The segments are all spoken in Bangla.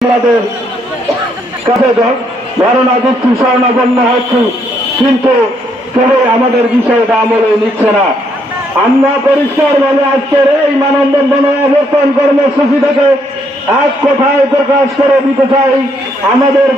আমাদের কাছে ধারণা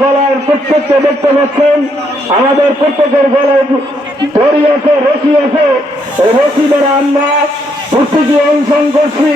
গলার প্রত্যেককে দেখতে পাচ্ছেন। আমাদের প্রত্যেকের গলায় দড়ি আছে, রশি আছে। রশি দ্বারা আমরা প্রস্তুতি অনুসরণ করছি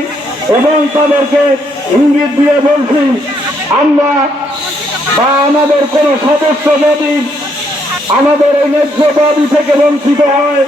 এবং তাদেরকে ইঙ্গিত দিয়ে বলছি আমরা বা আমাদের কোন সদস্য যদি আমাদের এই ন্যায্য দাবি থেকে বঞ্চিত হয়,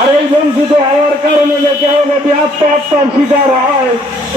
আর এই বঞ্চিত হওয়ার কারণে যে কেউ যদি আত্মহত্যার শিকার হয়,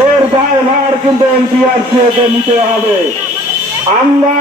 এর দায় ভার কিন্তু এনটিআরসিকে নিতে হবে। আমরা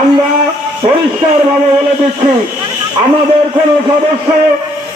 আমরা পরিষ্কার ভাবে বলে দিচ্ছি, আমাদের কোন সদস্য,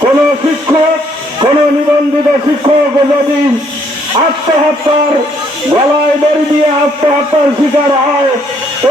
কোন শিক্ষক, কোন নিবন্ধিত শিক্ষক যদি আত্মহত্যার গলায় দড়ি দিয়ে আত্মহত্যার শিকার হয়।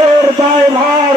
এর দায় ভার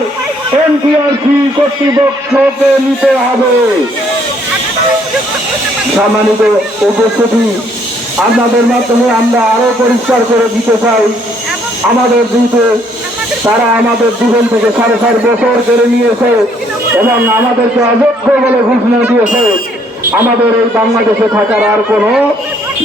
এনটিআরসি কর্তৃপক্ষকে নিতে হবে। সম্মানিত উপস্থিতি, আপনাদের মাধ্যমে আমরা আরও পরিষ্কার করে দিতে চাই। আমাদের দিতে তারা আমাদের জীবন থেকে সাড়ে চার বছর কেড়ে নিয়েছে এবং আমাদেরকে অযোগ্য বলে ঘোষণা দিয়েছে। আমাদের এই বাংলাদেশে থাকার আর কোনো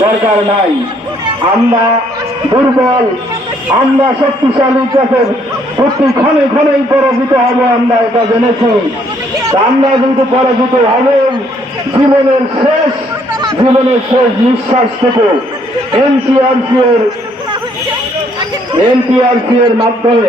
দরকার নাই। আমরা দুর্বল আমরা শক্তিশালী দেশের প্রতি ক্ষণে ক্ষণেই পরাজিত হব আমরা এটা জেনেছি। আমরা কিন্তু পরাজিত হব জীবনের শেষ জীবনের শেষ নিঃশ্বাসটুকু এনটিআরসি এর এনটিআরসি এর মাধ্যমে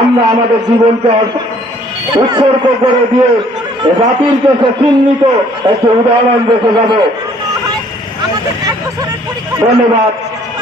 আমরা আমাদের জীবনকে উৎসর্গ করে দিয়ে জাতির কাছে চিহ্নিত একটি উদাহরণ রেখে যাব। ধন্যবাদ।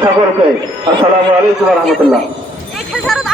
সকলকে আসসালামু আলাইকুম রহমতুল্লাহ।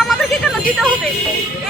আমাদেরকে কেন দিতে হবে?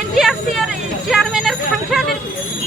এনটিআরসি এর চেয়ারম্যানের খামখেয়ালির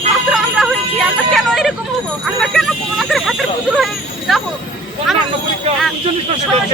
মাত্র আমরা হয়েছি, আমরা কেন এরকম হব? আমরা কেন আমাদের হাতের পুতুল হয়ে যাব?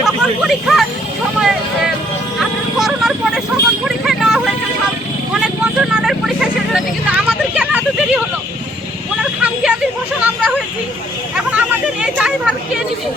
সকল পরীক্ষার সময় করোনার পরে সকল পরীক্ষায় নেওয়া হয়েছে, সব অনেক মন্ত্রণালয়ের পরীক্ষা শেষ হয়েছে, কিন্তু আমাদের কেন এত দেরি হলো? ওনার খামখেয়ালির ফসল আমরা হয়েছি। এখন আমাদের এই দায়ভার কে নিবে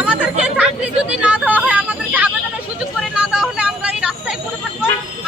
আমাদেরকে চাকরি যদি না দেওয়া হয় আমাদেরকে আবেদনের সুযোগ করে না দেওয়া হলে আমরা এই রাস্তায় পড়ে থাকব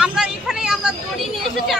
আমরা এখানেই আমরা দড়ি নিয়ে এসেছি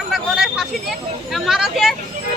দিয়ে মারা দিয়ে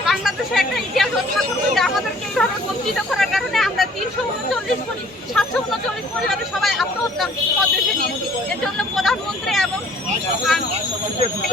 বাংলাদেশে একটা ইতিহাস রক্ষা করব যে আমাদেরকে এইভাবে বঞ্চিত করার কারণে আমরা তিনশো উনচল্লিশ কোটি, সাতশো উনচল্লিশ পরিবারের সবাই আত্মহত্যা পদ্ধতি নিয়েছি এর জন্য প্রধানমন্ত্রী এবং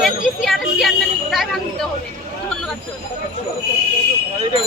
এনডিসিআর চেয়ারম্যান দায়ভার নিতে হবে। ধন্যবাদ এটা